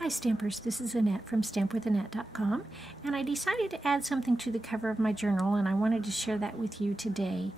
Hi Stampers, this is Annette from stampwithannette.com and I decided to add something to the cover of my journal and I wanted to share that with you today.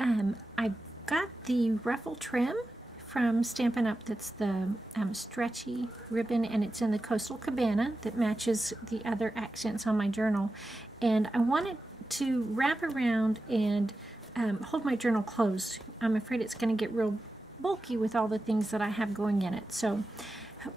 Um, I got the ruffle trim from Stampin' Up! that's the um, stretchy ribbon and it's in the Coastal Cabana that matches the other accents on my journal and I wanted to wrap around and um, hold my journal closed. I'm afraid it's going to get real bulky with all the things that I have going in it. So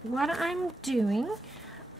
what I'm doing,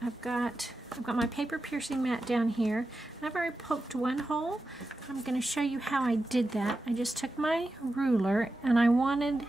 I've got I've got my paper piercing mat down here. I've already poked one hole. I'm going to show you how I did that. I just took my ruler and I wanted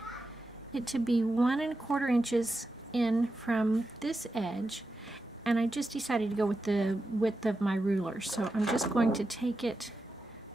it to be one and a quarter inches in from this edge and I just decided to go with the width of my ruler. So I'm just going to take it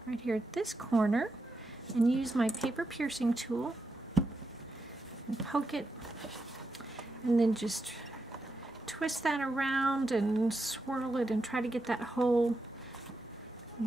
right here at this corner and use my paper piercing tool and poke it and then just twist that around and swirl it and try to get that hole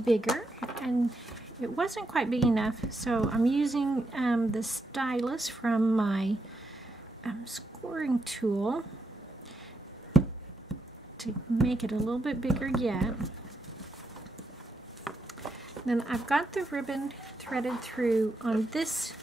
bigger and it wasn't quite big enough so I'm using um, the stylus from my um, scoring tool to make it a little bit bigger yet. Then I've got the ribbon threaded through on this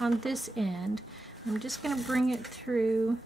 on this end. I'm just going to bring it through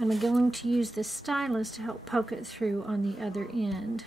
I'm going to use the stylus to help poke it through on the other end.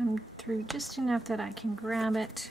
come through just enough that I can grab it.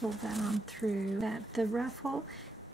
Pull that on through. That the ruffle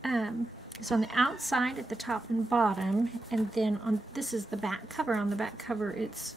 um, is on the outside at the top and bottom, and then on this is the back cover. On the back cover, it's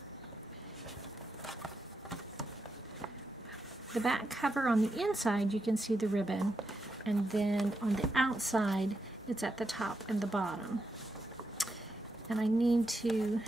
the back cover on the inside. You can see the ribbon, and then on the outside, it's at the top and the bottom. And I need to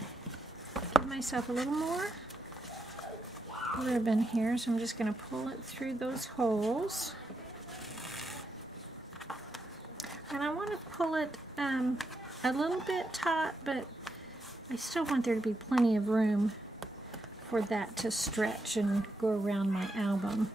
give myself a little more ribbon here, so I'm just going to pull it through those holes. And I want to pull it um, a little bit taut, but I still want there to be plenty of room for that to stretch and go around my album.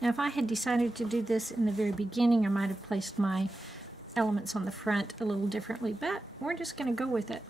Now if I had decided to do this in the very beginning, I might have placed my elements on the front a little differently, but we're just going to go with it.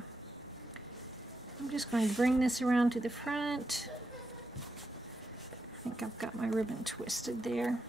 I'm just going to bring this around to the front. I think I've got my ribbon twisted there.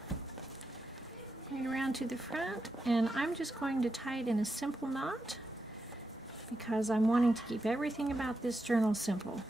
Around to the front and I'm just going to tie it in a simple knot because I'm wanting to keep everything about this journal simple.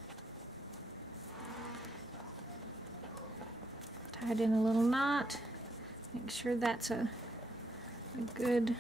Tie it in a little knot. Make sure that's a, a good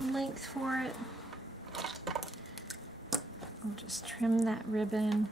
length for it. I'll just trim that ribbon.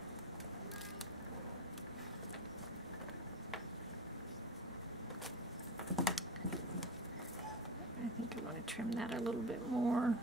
I think I want to trim that a little bit more.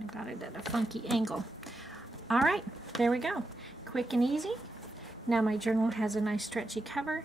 I got it at a funky angle. All right, there we go. Quick and easy. Now my journal has a nice stretchy cover.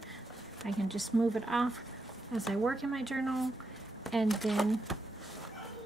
I can just move it off as I work in my journal and then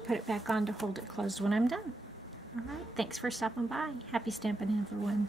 put it back on to hold it closed when I'm done. All right, thanks for stopping by. Happy stamping, everyone.